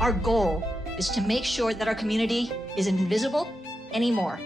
Our goal is to make sure that our community isn't invisible anymore.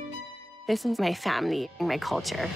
This is my family, and my culture.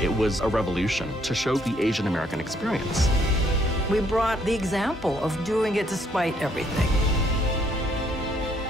It was a revolution to show the Asian American experience. We brought the example of doing it despite everything.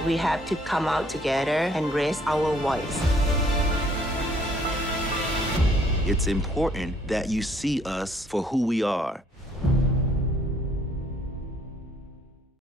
We have to come out together and raise our voice. It's important that you see us for who we are